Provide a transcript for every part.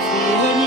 死了。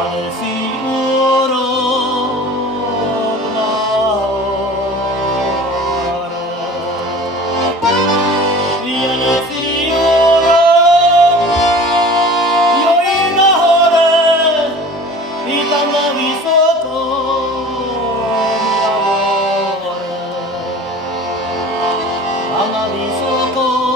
ao Senhor.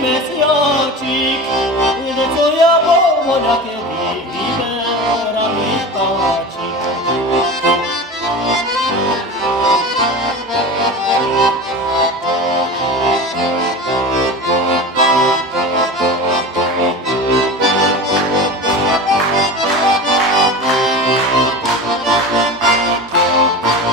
mesiatic, with a toyable monarchy.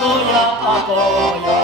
akoya akoya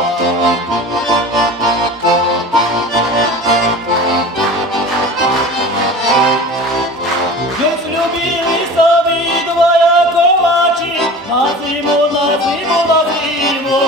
Gözlü bir sabi duvara kovaci Nazimo nazimo nazimo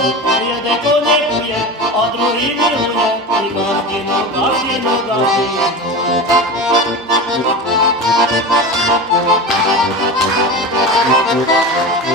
Jede ko nekuje, a drugi miluje I gazdino gazdino gazdino Thank you.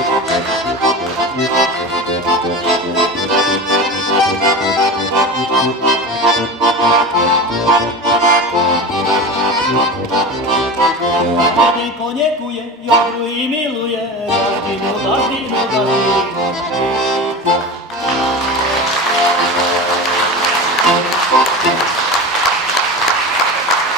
Pani koniekuje, jodły